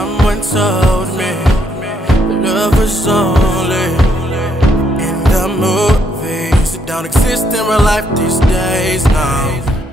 Someone told me love was only in the movies. It don't exist in real life these days now.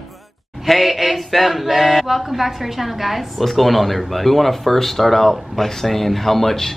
Hey Ace family! Welcome back to our channel guys. What's going on everybody? We want to first start out by saying how much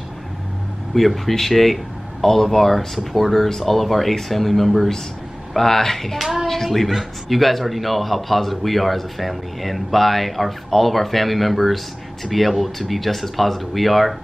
we appreciate all of our supporters, all of our Ace family members. Bye. Bye. She's leaving us. You guys already know how positive we are as a family and by our all of our family members to be able to be just as positive we are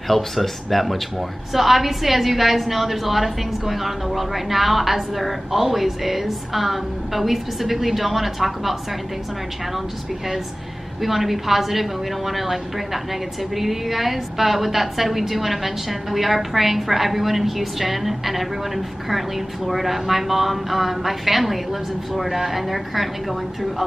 helps us that much more. So obviously, as you guys know, there's a lot of things going on in the world right now, as there always is. Um, but we specifically don't want to talk about certain things on our channel just because we want to be positive and we don't want to like bring that negativity to you guys. But with that said, we do want to mention that we are praying for everyone in Houston and everyone in, currently in Florida. My mom, um, my family lives in Florida and they're currently going through a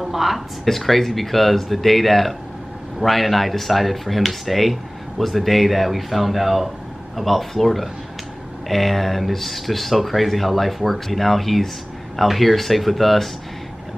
lot. It's crazy because the day that Ryan and I decided for him to stay, was the day that we found out about Florida. And it's just so crazy how life works. Now he's out here safe with us,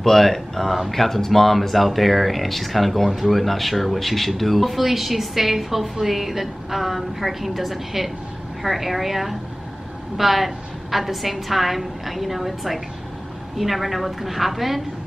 but um, Catherine's mom is out there and she's kind of going through it, not sure what she should do. Hopefully she's safe. Hopefully the um, hurricane doesn't hit her area. But at the same time, uh, you know, it's like you never know what's gonna happen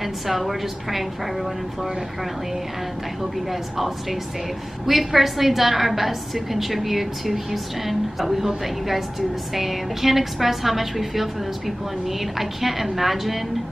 and so we're just praying for everyone in Florida currently and I hope you guys all stay safe. We've personally done our best to contribute to Houston but we hope that you guys do the same. I can't express how much we feel for those people in need. I can't imagine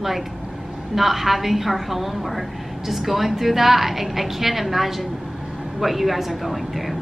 like not having our home or just going through that. I, I can't imagine what you guys are going through.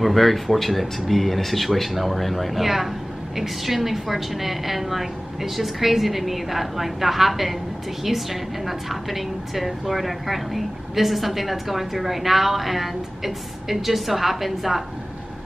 We're very fortunate to be in a situation that we're in right now. Yeah, extremely fortunate and like it's just crazy to me that like that happened to Houston and that's happening to Florida currently. This is something that's going through right now and it's it just so happens that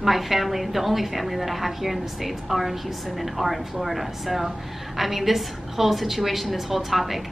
my family, the only family that I have here in the States are in Houston and are in Florida. So, I mean, this whole situation, this whole topic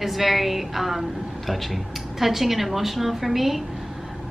is very um, touching, touching and emotional for me.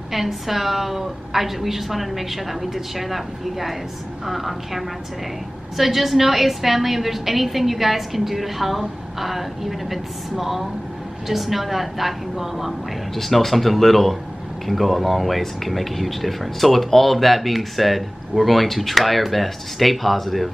And so I, we just wanted to make sure that we did share that with you guys uh, on camera today. So just know Ace family, if there's anything you guys can do to help, uh, even if it's small, just know that that can go a long way. Yeah, just know something little can go a long ways and can make a huge difference. So with all of that being said, we're going to try our best to stay positive.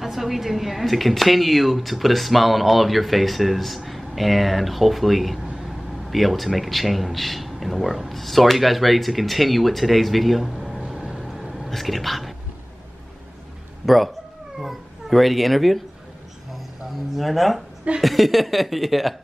That's what we do here. To continue to put a smile on all of your faces and hopefully be able to make a change in the world. So are you guys ready to continue with today's video? Let's get it popping. Bro, you ready to get interviewed? Right now? yeah.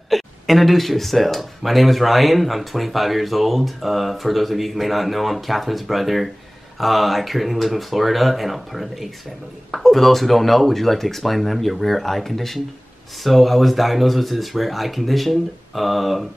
Introduce yourself. My name is Ryan. I'm 25 years old. Uh, for those of you who may not know, I'm Catherine's brother. Uh, I currently live in Florida and I'm part of the Ace family. For those who don't know, would you like to explain to them your rare eye condition? So I was diagnosed with this rare eye condition. Um,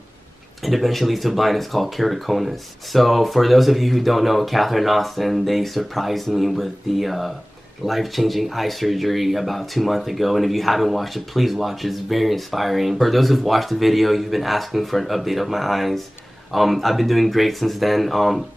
it eventually leads to blindness called keratoconus. So for those of you who don't know Catherine Austin, they surprised me with the uh, life-changing eye surgery about two months ago. And if you haven't watched it please watch it's very inspiring. For those who've watched the video you've been asking for an update of my eyes. Um, I've been doing great since then. Um,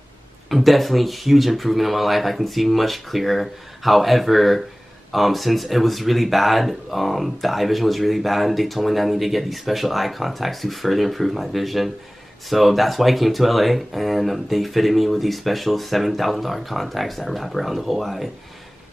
definitely huge improvement in my life. I can see much clearer. However um, since it was really bad um, the eye vision was really bad they told me that I need to get these special eye contacts to further improve my vision. So that's why I came to LA and they fitted me with these special $7,000 contacts that wrap around the whole eye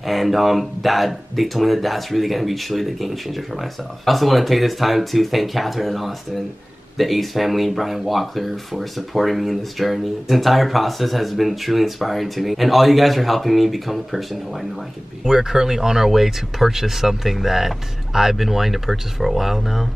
and um, that they told me that that's really going to be truly the game changer for myself. I also want to take this time to thank Catherine and Austin, the Ace family, Brian Wachler for supporting me in this journey. This entire process has been truly inspiring to me, and all you guys are helping me become the person who I know I could be. We're currently on our way to purchase something that I've been wanting to purchase for a while now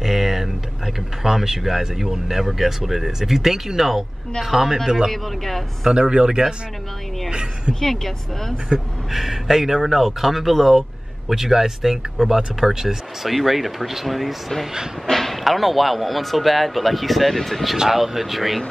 and I can promise you guys that you will never guess what it is. If you think you know, no, comment I'll never below. Be able to guess. They'll never be able to guess. Never in a million years. you can't guess this. hey, you never know. Comment below what you guys think we're about to purchase. So you ready to purchase one of these today? I don't know why I want one so bad, but like he said, it's a childhood dream.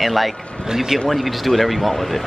And like when you get one, you can just do whatever you want with it.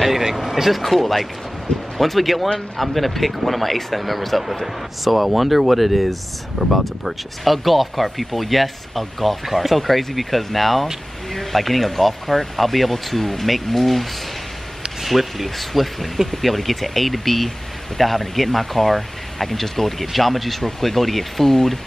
Anything. It's just cool. Like once we get one, I'm gonna pick one of my Ace family members up with it. So I wonder what it is we're about to purchase. A golf cart, people. Yes, a golf cart. so crazy because now, by getting a golf cart, I'll be able to make moves swiftly, swiftly. be able to get to A to B without having to get in my car. I can just go to get Jamba Juice real quick, go to get food,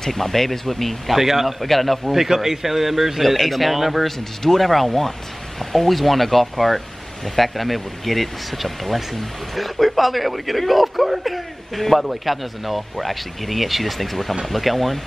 take my babies with me. Got pick enough, out, I got enough room pick for up Ace family members, pick and, up Ace family members, and just do whatever I want. I've always wanted a golf cart. The fact that I'm able to get it is such a blessing. We finally were able to get a golf cart. By the way, Catherine doesn't know we're actually getting it. She just thinks that we're coming to look at one.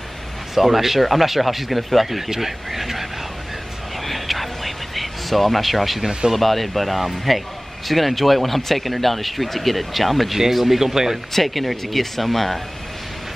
So I'm not sure. I'm not sure how she's gonna feel after we get it. We're gonna drive out with it. So. Yeah, we're gonna drive away with it. So I'm not sure how she's gonna feel about it, but um, hey, she's gonna enjoy it when I'm taking her down the street to get a Jamba Juice. She ain't gonna be complaining. Or taking her to get some uh,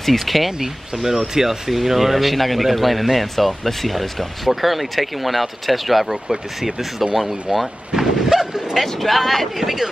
See's candy. Some little TLC, you know yeah, what I mean? she's not gonna Whatever. be complaining then. So let's see how this goes. We're currently taking one out to test drive real quick to see if this is the one we want. test drive. Here we go.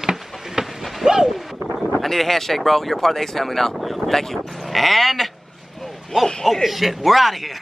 Woo! I need a handshake, bro. You're part of the Ace family now. Thank you. And whoa, oh shit, we're out of here.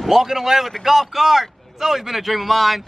Walking away with the golf cart. It's always been a dream of mine.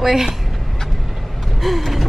Wait.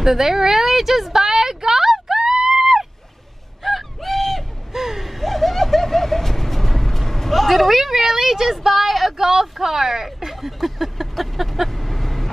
Did they really just buy a golf cart? Did we really just buy a golf cart?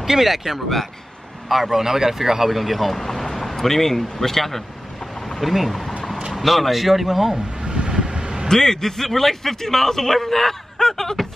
Give me that camera back. All right, bro. Now we gotta figure out how we're gonna get home. What do you mean? Where's Catherine? What do you mean? No, she, like, she already went home. dude, this is we're like 15 miles away from that.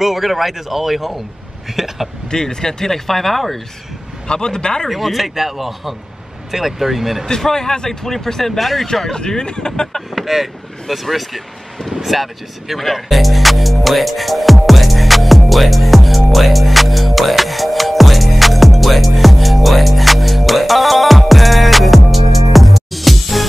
Bro, we're gonna ride this all the way home. Yeah. dude, it's gonna take like five hours. How about the battery? It won't dude? take that long. Take like 30 minutes. This probably has like 20% battery charge, dude. Hey, let's risk it. Savages. Here we go. wet, wet, wet, wet, wet, wet, wet, wet, wet. Oh, baby.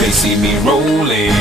They see me rolling,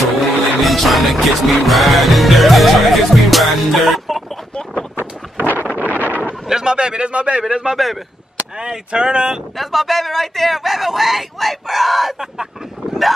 they hating, patrolling and trying to catch me riding dirty, trying to catch me riding dirty. There's my baby. There's my baby. There's my baby. hey, turn up. That's my baby right there. Baby, wait. Wait for us. no.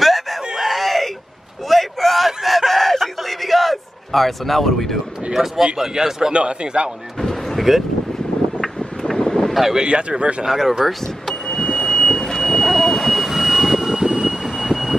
baby, wait. Wait for us, baby. She's leaving us. All right, so now what do we do? Press walk button. Press walk no, button. I think it's that one, dude. We good? All right, wait, you have to reverse Now I gotta reverse.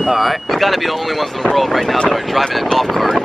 All right. We gotta be the only ones in the world right now that are driving a golf cart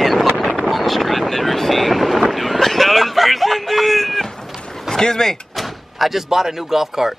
in public on the street. I've never seen that in person, dude. Excuse me. I just bought a new golf cart.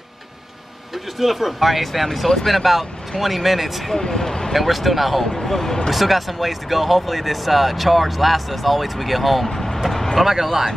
Where'd you steal it from? All right, Ace family. So it's been about 20 minutes, and we're still not home. We still got some ways to go. Hopefully, this uh, charge lasts us all the way till we get home. But I'm not gonna lie,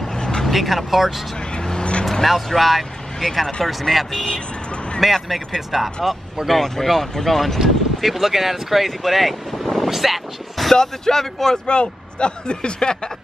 getting kind of parched, mouth's dry, getting kind of thirsty. May have to, may have to make a pit stop. Oh, we're going, we're going, we're going. People looking at us crazy, but hey, we're savages. Stop the traffic for us, bro. Stop the traffic.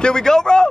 Can we go, bro?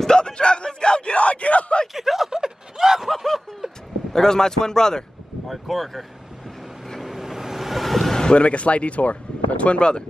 Stop the traffic. Let's go. Get on, get on, get on. there goes my twin brother. Our coworker. We're gonna make a slight detour. Our twin brother.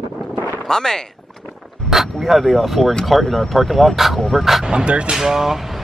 My man. We have a uh, foreign cart in our parking lot. Over. I'm thirsty, bro.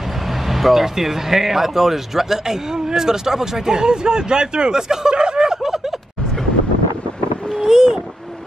Bro, Thirsty as hell. my throat is dry. Hey, let's go to Starbucks right there. Let's go drive through. Let's go.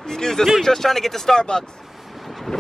Excuse us, we're just trying to get to Starbucks.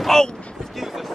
Oh, Excuse us.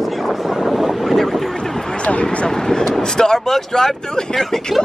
Excuse us. Right there, right there, right there. Where's that? Where's that? Starbucks drive through. Here we go.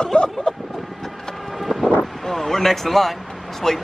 Oh, we're next in line. Just wait.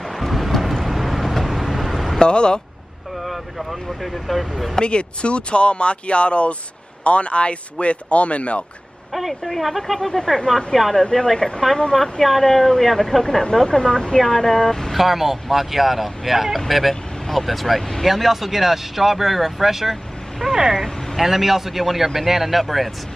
Oh, hello. Let me get two tall macchiatos on ice with almond milk. Okay, so we have a couple different macchiatos. We have like a caramel macchiato, we have a coconut mocha macchiato. Caramel macchiato. Yeah, baby. I hope that's right. Yeah, let me also get a strawberry refresher. Sure. And let me also get one of your banana nut breads.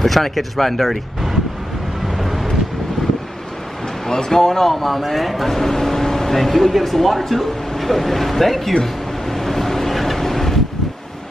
They're trying to catch us riding dirty. What's going on, my man? Thank you. Will you give us some water too? Thank you.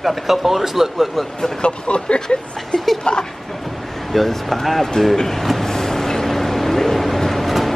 Got the cup holders. Look, look, look. Got the cup holders. Yo, this pipe, dude.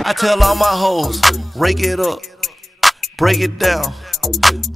I tell all my hoes, rake it up, break it down,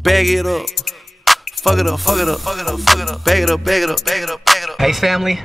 bag it up, fuck it up, fuck it up, fuck it up, fuck it up, bag it up, bag it up, bag it up, bag it up. Ace family,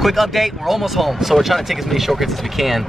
quick update. We're almost home, so we're trying to take as many shortcuts as we can.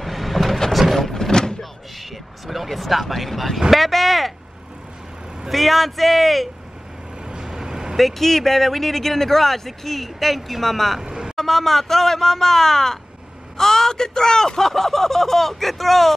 So we don't. Oh shit! So we don't get stopped by anybody. Baby, fiance, the key, baby. We need to get in the garage. The key. Thank you, mama. Mama, throw it, mama. Oh, good throw! good throw!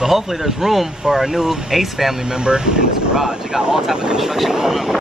So hopefully there's room for our new Ace family member in this garage. They got all type of construction going on.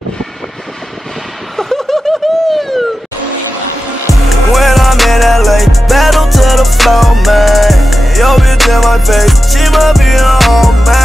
When I'm in LA, battle to the floor, man. Yo, bitch in my face, she must be a old man.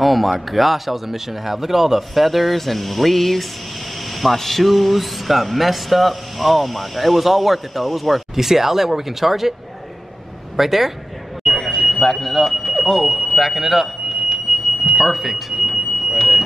Oh my gosh, that was a mission a half. Look at all the feathers and leaves. My shoes got messed up. Oh my god. It was all worth it though. It was worth it. Do you see an outlet where we can charge it? Right there? Backing it up. Oh, backing it up. Perfect.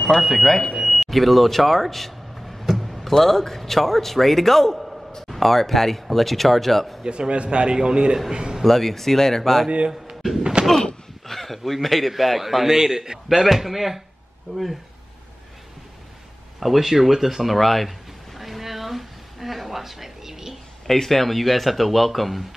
Perfect, right? Give it a little charge. Plug, charge, ready to go. All right, Patty, I'll let you charge up. Yes, sir, Miss Patty. You gonna need it. Love you. See you later. Bye. Love you. we made it back. We made it. Bebe, come here. Come here. I wish you were with us on the ride. I know. I had to watch my baby. Ace family, you guys have to welcome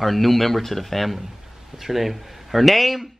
our new member to the family. What's her name? Her name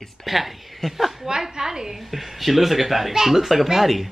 is Patty. Why Patty? She looks like a Patty. she looks like a Patty.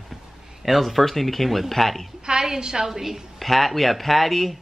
And that was the first name we came with, Patty. Patty and Shelby. Pat, we have Patty,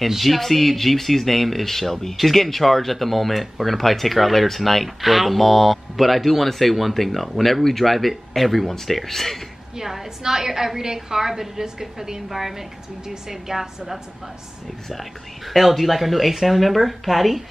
and Jeepsy. Shelby. Jeepsy's name is Shelby. She's getting charged at the moment. We're gonna probably take her out later tonight for the mall. But I do want to say one thing though. Whenever we drive it, everyone stares. Yeah, it's not your everyday car, but it is good for the environment because we do save gas, so that's a plus. exactly. Elle, do you like our new Ace family member, Patty?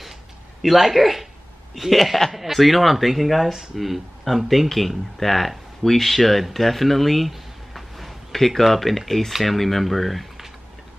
You like her? Yeah. So you know what I'm thinking, guys? Mm. I'm thinking that we should definitely pick up an Ace family member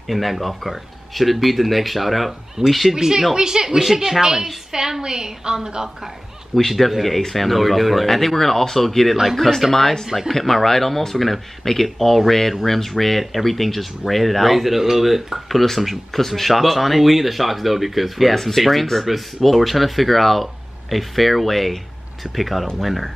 in that golf cart. Should it be the next shout out? We should We be should, no. we should, we, should, get challenge. Ace family on the golf cart. We should definitely Yeah. get Ace family No, on the golf cart. it I think we're gonna also get it like I'm gonna get customized, like pimp my ride almost. We're gonna make it all red, rims red, everything just red it out. Raise it a little bit. Put some put some shocks But on it. we need the shocks though because for yeah, some safety springs. purpose. Well, we're trying to figure out a fair way to pick out a winner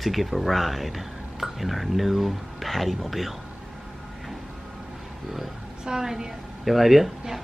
to give a ride in our new Patty Mobile. It's not an idea. You have an idea? Yeah.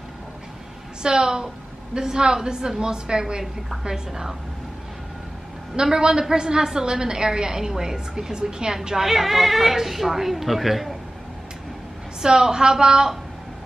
So this is how this is the most fair way to pick a person out. Number one, the person has to live in the area anyways because we can't drive that golf cart too far. Okay. So how about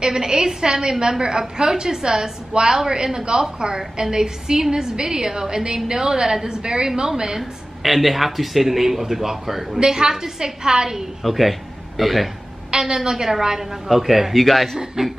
if an Ace family member approaches us while we're in the golf cart and they've seen this video and they know that at this very moment And they have to say the name of the golf cart. they have it. to say Patty Okay. Okay. and then they'll get a ride in a golf Okay. cart. Okay, you guys you,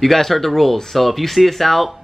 you guys heard the rules. So if you see us out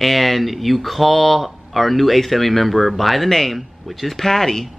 and you call our new Ace family member by the name, which is Patty,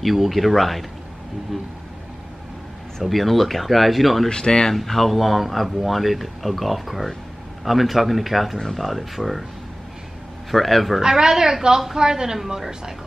you will get a ride. Mhm. So be on the lookout. Guys, you don't understand how long I've wanted a golf cart. I've been talking to Catherine about it for forever. I'd rather a golf cart than a motorcycle.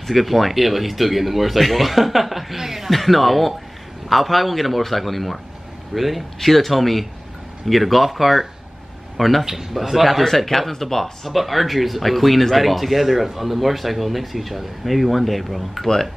It's a good point. Yeah, but he's still getting the motorcycle. No, you're not. no, I won't. I probably won't get a motorcycle anymore. really? Sheila told me you get a golf cart or nothing. But That's what about Catherine said. Catherine's the boss. How about our dreams? Uh, my queen is the riding boss. together on- on the motorcycle next to each other. Maybe one day, bro. But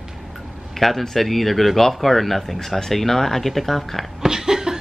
Catherine said you either get a golf cart or nothing. So I said, you know what? I get the golf cart.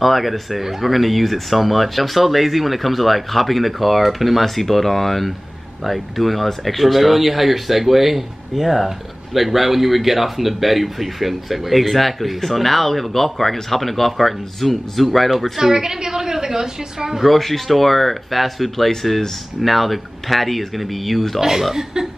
All I gotta say is we're gonna use it so much. I'm so lazy when it comes to like hopping in the car, putting my seatbelt on, like doing all this extra Remember stuff. when you had your Segway? yeah, Like right when you would get off from the bed, you put your feet on the Segway. exactly. so now we have a golf cart. I can just hop in a golf cart and zoom, zoom right over to. So we're gonna be able to go to the grocery store. grocery store, fast food places. Now the patty is gonna be used all up.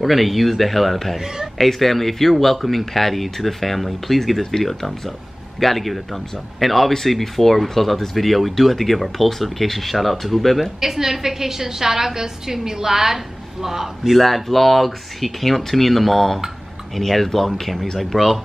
We're gonna use the hell out of Patty. Ace family, if you're welcoming Patty to the family, please give this video a thumbs up. Gotta give it a thumbs up. And obviously, before we close out this video, we do have to give our post notification shout out to who, baby? His notification shout out goes to Milad Vlogs. Milad Vlogs. He came up to me in the mall and he had his vlogging camera. He's like, bro,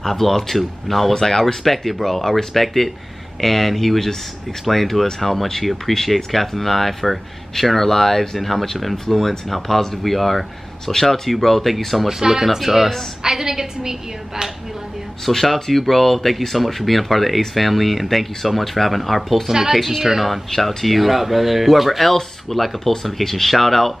I vlog too. And I was like, I respect it, bro. I respect it. And he was just explaining to us how much he appreciates Catherine and I for sharing our lives and how much of influence and how positive we are. So shout out to you, bro. Thank you so much for looking up to you. us. I didn't get to meet you, but we love you. So shout out to you, bro. Thank you so much for being a part of the Ace family, and thank you so much for having our post Shout notifications turned on. Shout out to you. Shout out, brother. Whoever else would like a post notification shout out,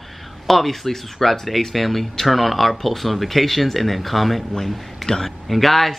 obviously subscribe to the Ace family, turn on our post notifications, and then comment when done. And guys,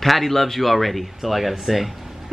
Patty loves you already. That's all I gotta say.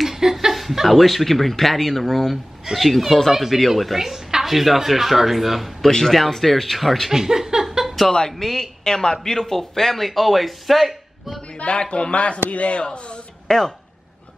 I wish we can bring Patty in the room so she can close out the video with us. She's downstairs charging though. But she's downstairs charging. so like me and my beautiful family always say, We'll be back on más videos. Elle,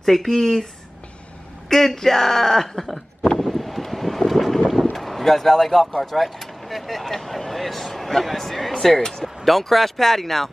say peace. Good job. You guys valet golf carts, right? serious? Serious. Don't crash Patty now.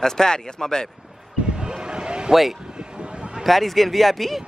That's Patty. That's my baby. Wait, Patty's getting VIP?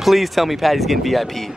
Please tell me Patty's getting VIP.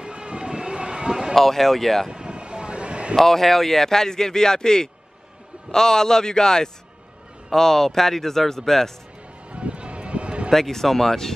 Oh, hell yeah. Oh, hell yeah. Patty's getting VIP. Oh, I love you guys. Oh, Patty deserves the best. Thank you so much.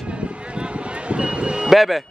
Baby,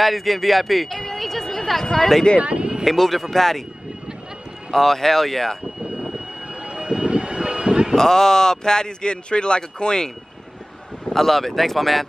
Patty's getting VIP. They really just moved that car to They did. Patty? They moved it for Patty. Oh, hell yeah. Oh, Patty's getting treated like a queen. I love it. Thanks, my man.